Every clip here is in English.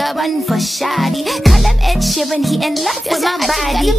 Run for shoddy. Call him Ed Sheeran, he in love with my body.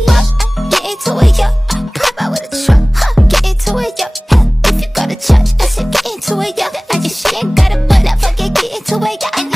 Get into it, yo. Pop out with a truck. Huh. Get into it, yo. If you go to church, I said get into it, yo. I just she ain't got a butt, I fuck it, get into it, yo.